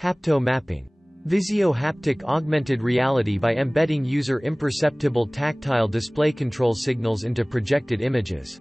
Hapto mapping. Visuo-haptic augmented reality by embedding user imperceptible tactile display control signals into projected images.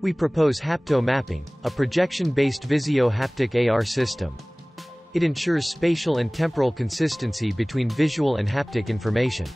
We propose HaptoMapping, a projection-based visuo-haptic AR system. It ensures spatial and temporal consistency between visual and haptic information.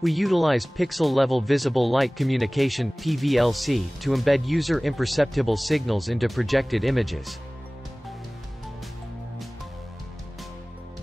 We utilize pixel-level visible light communication PVLC to embed user imperceptible signals into projected images.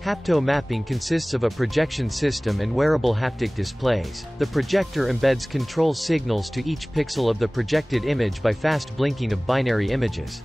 HaptoMapping consists of a projection system and wearable haptic displays. The projector embeds control signals to each pixel of the projected image by fast blinking of binary images.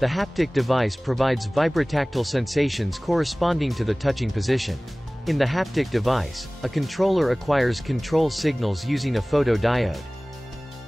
The haptic device provides vibrotactile sensations corresponding to the touching position. In the haptic device, a controller acquires control signals using a photodiode.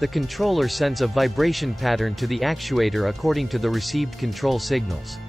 The controller sends a vibration pattern to the actuator according to the received control signals.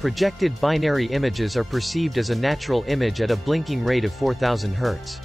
Projected binary images are perceived as a natural image at a blinking rate of 4000 Hz.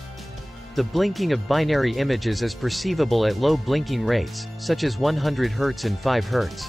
The blinking of binary images is perceivable at low blinking rates, such as 100 Hz and 5 Hz.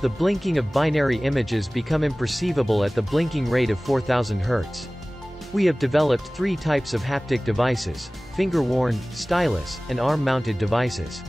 The blinking of binary images become imperceivable at the blinking rate of 4000 Hz. We have developed three types of haptic devices, finger-worn, stylus, and arm-mounted devices.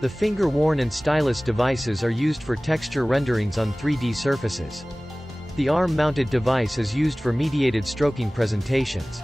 The finger-worn and stylus devices are used for texture renderings on 3D surfaces. The arm-mounted device is used for mediated stroking presentations.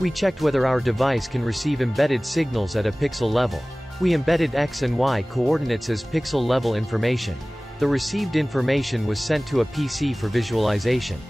We checked whether our device can receive embedded signals at a pixel level. We embedded X and Y coordinates as pixel-level information. The received information was sent to a PC for visualization.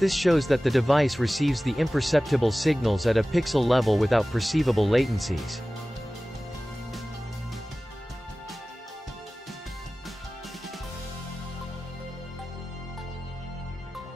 This shows that the device receives the imperceptible signals at a pixel level without perceivable latencies.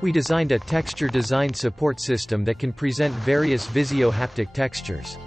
We designed a texture design support system that can present various visuo-haptic textures.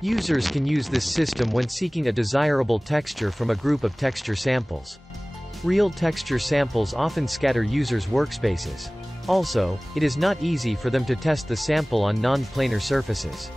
Users can use this system when seeking a desirable texture from a group of texture samples. Real texture samples often scatter users' workspaces. Also, it is not easy for them to test the sample on non-planar surfaces.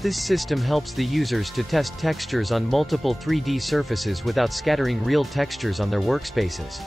This system helps the users to test textures on multiple 3D surfaces without scattering real textures on their workspaces.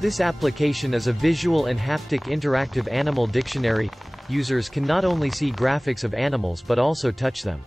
This application is a visual and haptic interactive animal dictionary. Users can not only see graphics of animals but also touch them.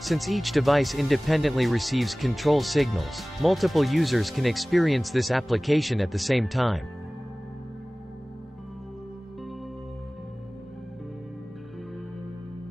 Since each device independently receives control signals, multiple users can experience this application at the same time.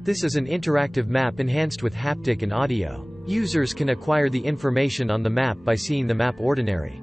This is an interactive map enhanced with haptic and audio. Users can acquire the information on the map by seeing the map ordinary.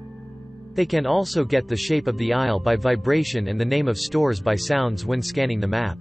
They can also get the shape of the aisle by vibration and the name of stores by sounds when scanning the map.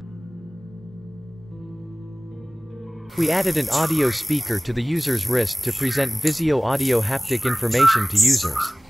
We added an audio speaker to the user's wrist to present visuo audio haptic information to users.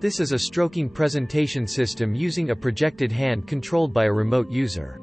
This is a stroking presentation system using a projected hand controlled by a remote user.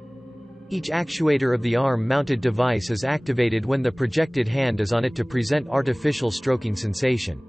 Each actuator of the arm-mounted device is activated when the projected hand is on it to present artificial stroking sensation.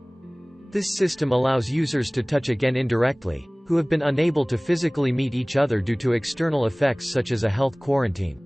This system allows users to touch again indirectly, who have been unable to physically meet each other due to external effects such as a health quarantine.